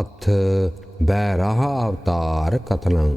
ਅਥ ਬੈਰਾਹ ਅਵਤਾਰ ਕਥਨੰ।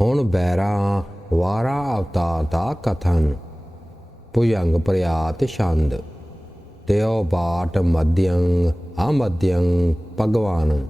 ਹੁਣ ਬੈਰਾ ਵਾਰਾ ਅਵਤਾਰ ਦਾ ਕਥਨ। ਭੁਜੰਗ ਪ੍ਰਿਆਤ ਛੰਦ। ਤਿਉ ਬਾਟ ਮਧਿਯੰ ਅਮਧਿਯੰ ਭਗਵਾਨ।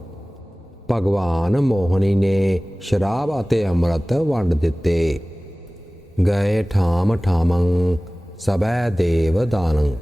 ਭਗਵਾਨ ਮੋਹਨੀ ਨੇ ਸ਼ਰਾਬ ਅਤੇ ਅੰਮ੍ਰਿਤ ਵੰਡ ਦਿੱਤੇ। ਗਏ ਠਾਮ ਠਾਮੰ ਸਬੈ ਦੇਵ ਦਾਨੰ।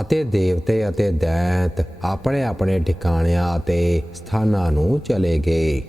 ਅਤੇ ਦੇਵਤੇ ਅਤੇ ਦੈਂਤ ਆਪਣੇ ਆਪਣੇ ਠਿਕਾਣਿਆਂ ਅਤੇ ਸਥਾਨਾਂ ਨੂੰ ਚਲੇ ਗਏ।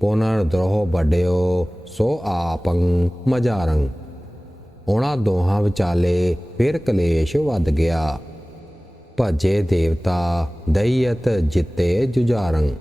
ਪੁਨਰ ਦਰੋਹ ਵੱਡਿਓ ਸੋ ਆਪੰ ਮਜਾਰੰ। ਉਹਨਾਂ ਦੋਹਾਂ ਵਿਚਾਲੇ ਫਿਰ ਕਲੇਸ਼ ਵੱਧ ਗਿਆ। ਭਜੇ ਦੇਵਤਾ ਦਈਅਤ ਜਿੱਤੇ ਜੁਝਾਰੰ।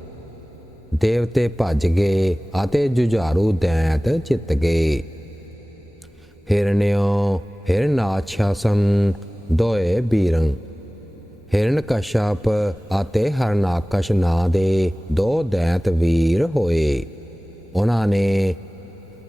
ਦੇਵਤੇ ਭੱਜ ਗਏ ਅਤੇ ਜੁਝਾਰੂ ਦੈਂਤ ਜਿੱਤ ਗਏ। ਹਿਰਣਿਓ ਹਿਰਨਾਛਾਸੰ ਦੋਏ ਬੀਰੰ। ਹਿਰਣਕਸ਼ਪ ਅਤੇ ਹਰਨਾਕਸ਼ ਨਾਂ ਦੇ ਦੋ ਦੈਂਤ ਵੀਰ ਹੋਏ। ਉਹਨਾਂ ਨੇ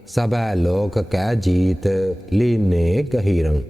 ਸਭੈ ਲੋਕ ਕਹਿ ਜੀਤ ਲੀਨੇ ਗਹੀਰੰ।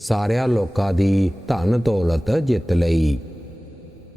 ਸਾਰਿਆਂ ਲੋਕਾਂ ਦੀ ਧਨ ਦੌਲਤ ਜਿੱਤ ਲਈ।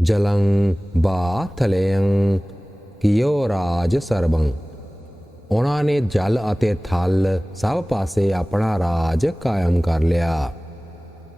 ਜਲੰ ਬਾ ਥਲੇਯੰ ਕਿਓ ਰਾਜ ਸਰਬੰ। ਉਹਨਾਂ ਨੇ ਜਲ ਅਤੇ ਥਲ ਸਭ ਪਾਸੇ ਆਪਣਾ ਰਾਜ ਕਾਇਮ ਕਰ ਲਿਆ।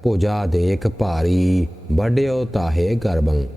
ਪੂਜਾ ਦੇਖ ਭਾਰੀ ਵੱਡਿਓ ਤਾਹੇ ਗਰਬੰ।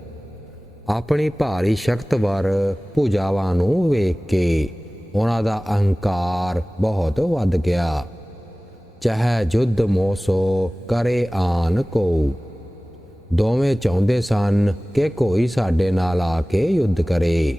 ਆਪਣੀ ਭਾਰੀ ਸ਼ਕਤ ਵਰ ਪੂਜਾਵਾਂ ਨੂੰ ਵੇਖ ਕੇ ਉਹਨਾਂ ਦਾ ਅਹੰਕਾਰ ਬਹੁਤ ਵੱਧ ਗਿਆ। ਚਾਹੇ ਜੁੱਧ ਮੋਸੋ ਕਰੇ ਆਨ ਕੋ ਦੋਵੇਂ ਚਾਹੁੰਦੇ ਸਨ ਕਿ ਕੋਈ ਸਾਡੇ ਨਾਲ ਆ ਕੇ ਯੁੱਧ ਕਰੇ।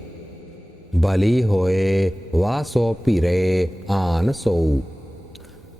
ਬਲੀ ਹੋਏ ਵਾਸੋ ਭੀਰੇ ਆਨ ਸੋ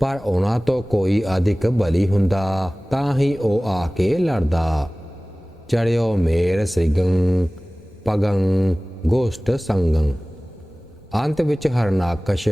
ਪਰ ਉਹਨਾਂ ਤੋਂ ਕੋਈ ਅਧਿਕ ਬਲੀ ਹੁੰਦਾ, ਤਾਂ ਹੀ ਉਹ ਆ ਕੇ ਲੜਦਾ। ਚੜਿਓ ਮੇਰ ਸਿਗੰ, ਪਗੰ, ਗੋਸ਼ਟ ਸੰਗੰ। ਅੰਤ ਵਿੱਚ ਹਰਨਾਕਸ਼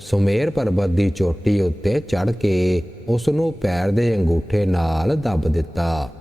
ਸੁਮੇਰ ਪਰਬਤ ਦੀ ਚੋਟੀ ਉੱਤੇ ਚੜ ਕੇ ਉਸ ਨੂੰ ਪੈਰ ਦੇ ਅੰਗੂਠੇ ਨਾਲ ਦੱਬ ਦਿੱਤਾ।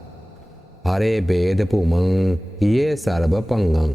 ਹਰੇ ਵੇਦ ਭੂਮੰ ਇਹ ਸਰਬ ਭੰਗੰ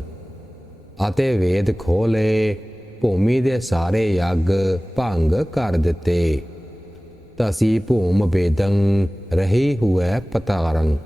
ਅਤੇ ਵੇਦ ਖੋਲੇ, ਭੂਮੀ ਦੇ ਸਾਰੇ ਯੱਗ ਭੰਗ ਕਰ ਦਿੱਤੇ। ਤਸੀ ਭੂਮ ਵੇਦੰ ਰਹੀ ਹੁਐ ਪਤਾਰੰ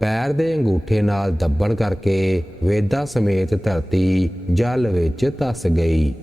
ਪੈਰ ਦੇ ਅੰਗੂਠੇ ਨਾਲ ਦੱਬਣ ਕਰਕੇ ਵੇਦਾਂ ਸਮੇਤ ਧਰਤੀ ਜਲ ਵਿੱਚ ਤਸ ਗਈ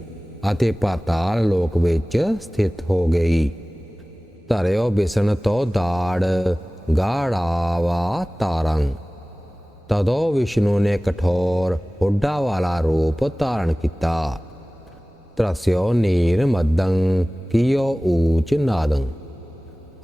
ਅਤੇ ਪਾਤਾਲ ਲੋਕ ਵਿੱਚ ਸਥਿਤ ਹੋ ਗਈ। ਧਰਿਓ ਬਿਸਣ ਤੋਂ ਦਾੜ ਗਾੜਾਵਾ ਤਾਰੰ ਤਦੋਂ ਵਿਸ਼ਨੂੰ ਨੇ ਕਠੋਰ ਹੁੱਡਾ ਵਾਲਾ ਰੂਪ ਧਾਰਨ ਕੀਤਾ। ਤਰਸਿਓ ਨੀਰ ਮਦੰ ਕਿਉ ਊਚ ਨਾਦੰ।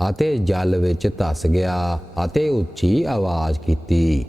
ਅਤੇ ਜਲ ਵਿੱਚ ਧਸ ਗਿਆ ਅਤੇ ਉੱਚੀ ਆਵਾਜ਼ ਕੀਤੀ,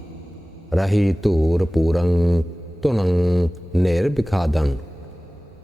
ਰਹੀ ਧੂਰ ਪੂਰੰ ਤੁਨੰ ਨਿਰਭਿਖਾਦੰ,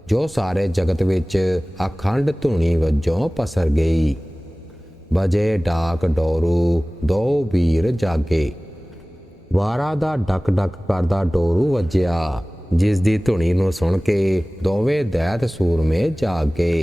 ਜੋ ਸਾਰੇ ਜਗਤ ਵਿੱਚ ਅਖੰਡ ਧੁਨੀ ਵਜੋਂ ਪਸਰ ਗਈ। ਬਜੇ ਡਾਕ ਡੋਰੂ ਦੋ ਵੀਰ ਜਾਗੇ। ਵਾਰਾ ਦਾ ਡਕ ਡਕ ਕਰਦਾ ਡੋਰੂ ਵੱਜਿਆ ਜਿਸ ਦੀ ਧੁਨੀ ਨੂੰ ਸੁਣ ਕੇ ਦੋਵੇਂ ਦੈਤ ਸੂਰਮੇ ਜਾਗ। ਗਏ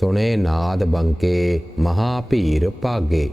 ਸੁਣੇ ਨਾਦ ਬੰਕੇ, ਮਹਾ ਭੀਰ ਭਾਗੇ।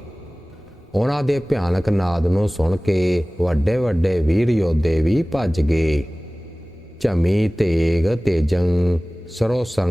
ਉਹਨਾਂ ਦੇ ਭਿਆਨਕ ਨਾਦ ਨੂੰ ਸੁਣ ਕੇ ਵੱਡੇ ਵੱਡੇ ਵੀਰ ਯੋਧੇ ਵੀ ਭੱਜ ਗਏ। ਝਮੀ ਤੇਗ ਤੇਜੰ, ਸਰੋਸੰ,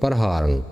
ਪ੍ਰਹਾਰੰ।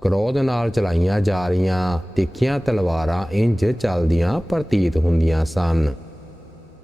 ਕ੍ਰੋਧ ਨਾਲ ਚਲਾਈਆਂ ਜਾ ਰਹੀਆਂ ਤਿੱਖੀਆਂ ਤਲਵਾਰਾਂ ਇੰਜ ਚੱਲਦੀਆਂ ਪ੍ਰਤੀਤ ਹੁੰਦੀਆਂ ਸਨ।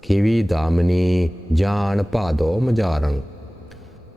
ਖਿਵੀ ਦਾਮਨੀ, ਜਾਨ ਭਾਦੋ ਮਜਾਰੰ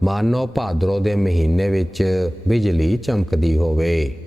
ਮਾਨੋ ਭਾਦਰੋ ਦੇ ਮਹੀਨੇ ਵਿੱਚ ਬਿਜਲੀ ਚਮਕਦੀ ਹੋਵੇ।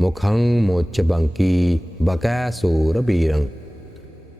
ਮੁਖੰ ਮੁੱਛ ਬੰਕੀ, ਬਕੈ ਸੂਰ ਬੀਰੰ।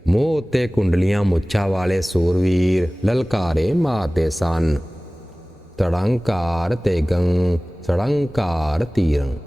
ਮੂੰਹ ਉੱਤੇ ਕੁੰਡਲੀਆਂ ਮੁੱਛਾਂ ਵਾਲੇ ਸੂਰਵੀਰ ਲਲਕਾਰੇ ਮਾਰਦੇ ਸਨ। ਤੜੰਕਾਰ ਤੇਗੰ ਸੜੰਕਾਰ ਤੀਰੰ।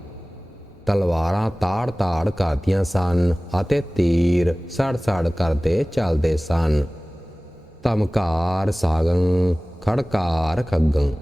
ਤਲਵਾਰਾਂ ਤਾੜ ਤਾੜ ਕਰਦੀਆਂ ਸਨ ਅਤੇ ਤੀਰ ਸੜ ਸੜ ਕਰਦੇ ਚੱਲਦੇ ਸਨ। ਧਮਕਾਰ ਸਾਗੰ ਖੜਕਾਰ ਖੱਗੰ।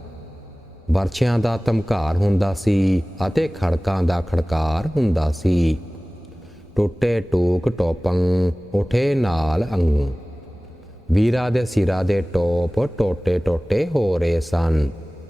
ਵਰਛਿਆਂ ਦਾ ਧਮਕਾਰ ਹੁੰਦਾ ਸੀ ਅਤੇ ਖੜਕਾਂ ਦਾ ਖੜਕਾਰ ਹੁੰਦਾ ਸੀ। ਟੁੱਟੇ ਟੂਕ ਟੋਪੰ ਉਠੇ ਨਾਲ ਅੰਗ। ਵੀਰਾ ਦੇ ਸਿਰਾਂ ਦੇ ਟੋਪ ਟੋਟੇ ਟੋਟੇ ਹੋ ਰਹੇ ਸਨ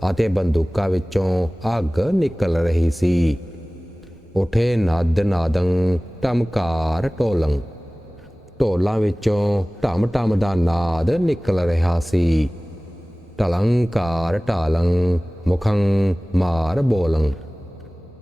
ਅਤੇ ਬੰਦੂਕਾਂ ਵਿੱਚੋਂ ਅੱਗ ਨਿਕਲ ਰਹੀ ਸੀ। ਉਠੇ ਨਦ ਨਾਦੰ ਟਮਕਾਰ ਟੋਲੰ ਢੋਲਾਂ ਵਿੱਚੋਂ ਢਮ ਢਮ ਦਾ ਨਾਦ ਨਿਕਲ ਰਿਹਾ ਸੀ। ਟਲੰਕਾਰ ਢਾਲੰ ਮੁਖੰ ਮਾਰ ਬੋਲੰ।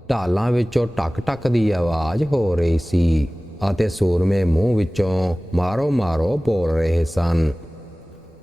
ਢਾਲਾਂ ਵਿੱਚੋਂ ਟਕ ਟਕ ਦੀ ਆਵਾਜ਼ ਹੋ ਰਹੀ ਸੀ ਅਤੇ ਸੂਰਮੇ ਮੂੰਹ ਵਿੱਚੋਂ ਮਾਰੋ ਮਾਰੋ ਬੋਲ ਰਹੇ ਸਨ।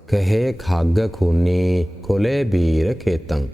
ਕਹੇ ਖੱਗ ਖੂਨੀ ਖੁਲੇ ਵੀਰ ਖੇਤੰ।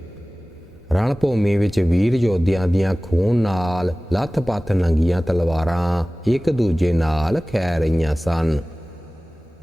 ਰਣ ਭੂਮੀ ਵਿੱਚ ਵੀਰ ਯੋਧਿਆਂ ਦੀਆਂ ਖੂਨ ਨਾਲ ਲੱਥ-ਪੱਥ ਨੰਗੀਆਂ ਤਲਵਾਰਾਂ ਇੱਕ ਦੂਜੇ ਨਾਲ ਖਹਿ ਰਹੀਆਂ ਸਨ।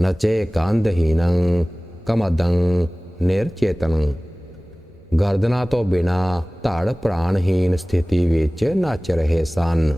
ਨਚੇ ਕੰਧਹੀਨੰ ਕਮਦੰ ਨਿਰਚੇਤਨ। ਗਰਦਨਾ ਤੋਂ ਬਿਨਾ ਧੜ ਪ੍ਰਾਣਹੀਨ ਸਥਿਤੀ ਵਿੱਚ ਨੱਚ ਰਹੇ ਸਨ।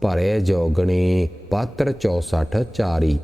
ਭਰੇ ਜੋਗਣੀ ਪਾਤਰ 64 ਚਾਰੀ।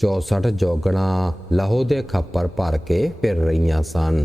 64 ਜੋਗਣਾ ਲਹੂ ਦੇ ਖੱਪਰ ਭਰ ਕੇ ਫਿਰ ਰਹੀਆਂ ਸਨ।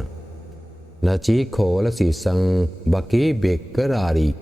ਨਚੀ ਖੋਲ ਸੀਸੰ, ਬਕੀ ਬੇਕਰਾਰੀ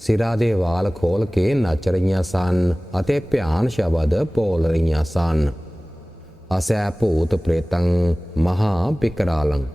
ਸਿਰਾ ਦੇ ਵਾਲ ਖੋਲ ਕੇ ਨੱਚ ਰਹੀਆਂ ਸਨ ਅਤੇ ਭਿਆਨ ਸ਼ਬਦ ਬੋਲ ਰਹੀਆਂ ਸਨ। ਅਸੈ ਭੂਤ ਪ੍ਰੇਤੰ ਮਹਾ ਬਿਕਰਾਲੰ।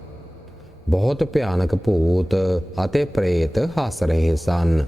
ਬਹੁਤ ਭਿਆਨਕ ਭੂਤ ਅਤੇ ਪ੍ਰੇਤ ਹੱਸ ਰਹੇ ਸਨ।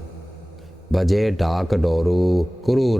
ਬਜੇ ਡਾਕ ਡੋਰੂ ਕੁਰੂ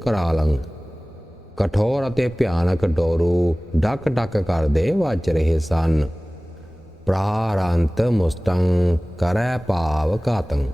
ਕਰਾਲੰ। ਕਠੋਰ ਅਤੇ ਭਿਆਨਕ ਡੋਰੂ ਡਕ ਡਕ ਕਰਦੇ ਵੱਜ ਰਹੇ ਸਨ। ਪ੍ਰਾਰੰਤ ਮੁਸਤੰ ਕਰੈ ਭਾਵ ਕਾਤੰ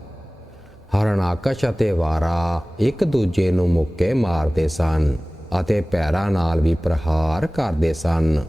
ਹਰਨਾਕਸ਼ ਅਤੇ ਵਾਰਾ ਇੱਕ ਦੂਜੇ ਨੂੰ ਮੁੱਕੇ ਮਾਰਦੇ ਸਨ। ਅਤੇ ਪੈਰਾਂ ਨਾਲ ਵੀ ਪ੍ਰਹਾਰ ਕਰਦੇ ਸਨ।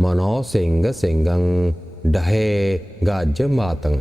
ਮਨੋ ਸਿੰਘ ਸਿੰਘੰ ਡਹੇ ਗੱਜ ਮਾਤੰ।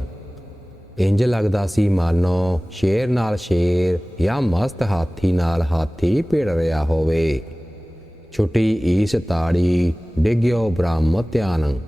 ਇੰਜ ਲੱਗਦਾ ਸੀ ਮਾਨੋ ਸ਼ੇਰ ਨਾਲ ਸ਼ੇਰ ਜਾਂ ਮਸਤ ਹਾਥੀ ਨਾਲ ਹਾਥੀ ਭਿੜ ਰਿਹਾ ਹੋਵੇ। ਛੁੱਟੀ ਈਸ ਤਾੜੀ ਡਿਗਿਓ ਬ੍ਰਹਮ ਧਿਆਨ।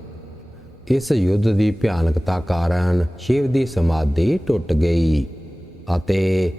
ਇਸ ਯੁੱਧ ਦੀ ਭਿਆਨਕਤਾ ਕਾਰਨ ਸ਼ਿਵ ਦੀ ਸਮਾਧੀ ਟੁੱਟ ਗਈ ਅਤੇ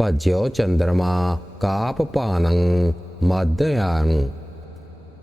ਭਜਿਓ ਚੰਦਰਮਾ ਕਾਪ ਭਾਨੰ ਮਦਯਾਨ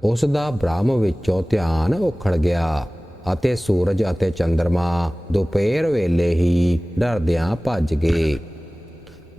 ਉਸ ਦਾ ਬ੍ਰਹਮ ਵਿੱਚੋਂ ਧਿਆਨ ਉਖੜ ਗਿਆ ਅਤੇ ਸੂਰਜ ਅਤੇ ਚੰਦਰਮਾ ਦੁਪਹਿਰ ਵੇਲੇ ਹੀ ਡਰਦਿਆਂ ਭੱਜ ਗਏ।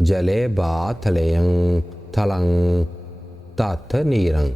ਜਲੇ ਬਾ ਥਲੇਯੰ ਥਲੰ ਤਥ ਨੀਰੰ।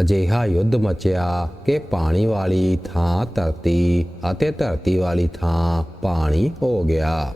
ਅਜਿਹਾ ਯੁੱਧ ਮਚਿਆ ਕਿ ਪਾਣੀ ਵਾਲੀ ਥਾਂ ਧਰਤੀ ਅਤੇ ਧਰਤੀ ਵਾਲੀ ਥਾਂ ਪਾਣੀ ਹੋ ਗਿਆ।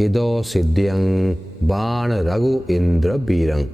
ਕਿਦੋ ਸਿੱਧਿਯੰ ਬਾਣ ਰਘੂ ਇੰਦਰ ਬੀਰੰ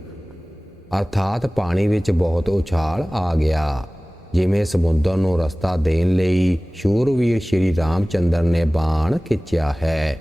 ਅਰਥਾਤ ਪਾਣੀ ਵਿੱਚ ਬਹੁਤ ਉਛਾਲ ਆ ਗਿਆ ਜਿਵੇਂ ਸਮੁੰਦਰ ਨੂੰ ਰਸਤਾ ਦੇਣ ਲਈ ਸ਼ੂਰਵੀਰ ਸ਼੍ਰੀ ਰਾਮਚੰਦਰ ਨੇ ਬਾਣ ਖਿੱਚਿਆ ਹੈ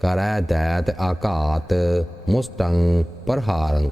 ਕਰੈ ਦੈਤ ਆਘਾਤ ਮੁਸਤੰ ਪ੍ਰਹਾਰੰ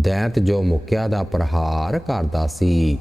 ਦੈਤ ਜੋ ਮੁਕਿਆ ਦਾ ਪ੍ਰਹਾਰ ਕਰਦਾ ਸੀ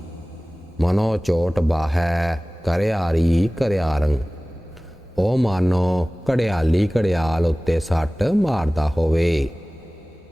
ਮਨੋ ਚੋਟ ਬਾਹੈ ਕਰਿਆਰੀ ਕਰਿਆਰੰ ਉਹ ਮਾਨੋ ਕੜਿਆਲੀ ਕੜਿਆਲ ਉੱਤੇ ਸੱਟ ਮਾਰਦਾ ਹੋਵੇ।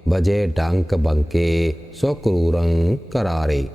ਵਜੇ ਡੰਕ ਬੰਕੇ ਸੋ ਕਰੂਰੰ ਕਰਾਰੇ।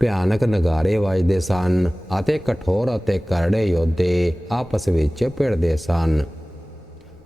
ਭਿਆਨਕ ਨਗਾਰੇ ਵੱਜਦੇ ਸਨ ਅਤੇ ਕਠੋਰ ਅਤੇ ਕਰੜੇ ਯੋਧੇ ਆਪਸ ਵਿੱਚ ਭਿੜਦੇ ਸਨ।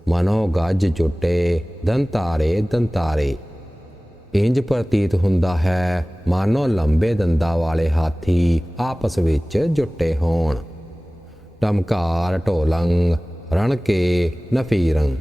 ਮਨੋ ਗੱਜ ਜੁੱਟੇ, ਦੰਤਾਰੇ ਦੰਤਾਰੇ। ਇੰਜ ਪ੍ਰਤੀਤ ਹੁੰਦਾ ਹੈ, ਮਾਨੋ ਲੰਬੇ ਦੰਦਾਂ ਵਾਲੇ ਹਾਥੀ ਆਪਸ ਵਿੱਚ ਜੁੱਟੇ ਹੋਣ। ਟਮਕਾਰ ਢੋਲੰਗ ਰਣ ਕੇ ਨਫੀਰੰ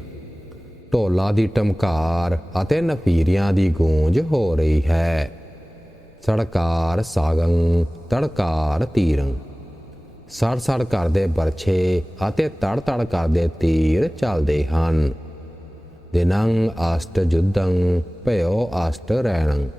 ਢੋਲਾ ਦੀ ਟਮਕਾਰ ਅਤੇ ਨਫੀਰੀਆਂ ਦੀ ਗੂੰਜ ਹੋ ਰਹੀ ਹੈ। ਸੜਕਾਰ ਸਾਗੰ, ਤੜਕਾਰ ਤੀਰੰ। ਸੜ ਸੜ ਕਰਦੇ ਬਰਛੇ ਅਤੇ ਤੜ ਤੜ ਕਰਦੇ ਤੀਰ ਚੱਲਦੇ ਹਨ। ਦਿਨੰ ਅਸ਼ਟ ਜੁਦੰ, ਭਇਓ ਅਸ਼ਟ ਰਹਿਣੰ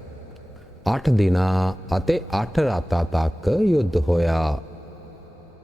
8 ਦਿਨਾਂ ਅਤੇ 8 ਰਾਤਾਂ ਤੱਕ ਯੁੱਧ ਹੋਇਆ।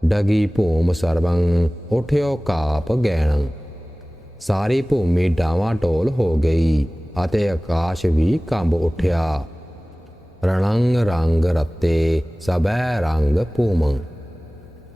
ਡਗੀ ਭੂਮ ਸਰਵੰ ਉਠਿਓ ਕਾਪ ਗੈਣੰ ਸਾਰੀ ਭੂਮੀ ਡਾਵਾਂ ਢੋਲ ਹੋ ਗਈ, ਅਤੇ ਆਕਾਸ਼ ਵੀ ਕੰਬ ਉੱਠਿਆ। ਰਣੰਗ ਰੰਗ ਰਤੇ, ਸਭੈ ਰੰਗ ਭੂਮੰ।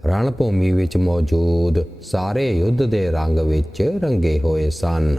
ਰਣ ਭੂਮੀ ਵਿੱਚ ਮੌਜੂਦ ਸਾਰੇ ਯੁੱਧ ਦੇ ਰੰਗ ਵਿੱਚ ਰੰਗੇ ਹੋਏ ਸਨ।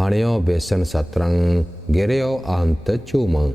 ਹਣਿਓ ਬੇਸਨ ਸਤਰੰਗ ਗਿਰਿਓ ਅੰਤ ਚੂਮੰ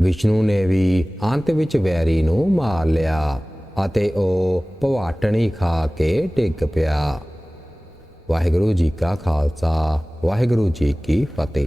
ਵਿਸ਼ਨੂੰ ਨੇ ਵੀ ਅੰਤ ਵਿੱਚ ਵੈਰੀ ਨੂੰ ਮਾਰ ਲਿਆ। ਅਤੇ ਉਹ ਭਵਾਟਣੀ ਖਾ ਕੇ ਡਿੱਗ ਪਿਆ। ਵਾਹਿਗੁਰੂ ਜੀ ਕਾ ਖਾਲਸਾ, ਵਾਹਿਗੁਰੂ ਜੀ ਕੀ ਫਤਿਹ।